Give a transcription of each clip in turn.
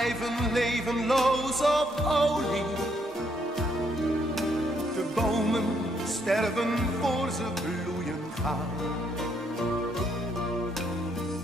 drijven levenloos op olie. De bomen sterven voor ze bloeien gaan.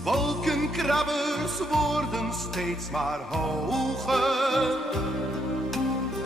Wolkenkrabbers worden steeds maar hoger.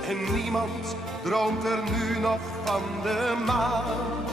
En niemand droomt er nu nog van de maan.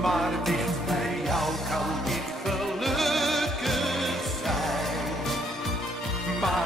Maar dicht bij jou kan ik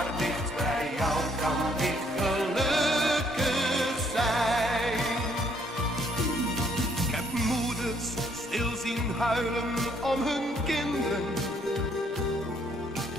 Maar dicht bij jou kan ik gelukkig zijn. Ik heb moeders stil zien huilen om hun kinderen.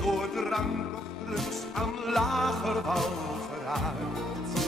Door drank of drugs aan lager wal geraakt.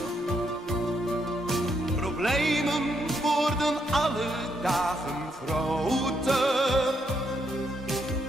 Problemen worden alle dagen groter.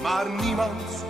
Maar niemand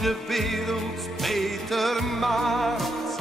de wereld beter maakt.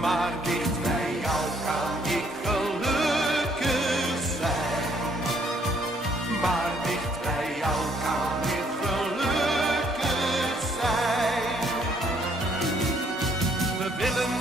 Maar dicht bij jou kan ik gelukkig zijn. Maar dicht bij jou kan ik gelukkig zijn. We willen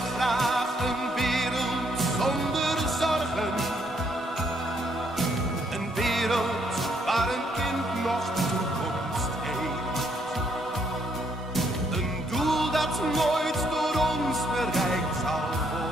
bereikt zal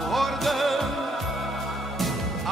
worden.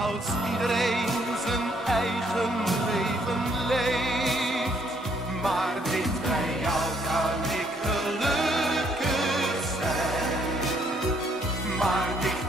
Als iedereen zijn eigen leven leeft. Maar dicht bij jou kan ik gelukkig zijn. Maar dicht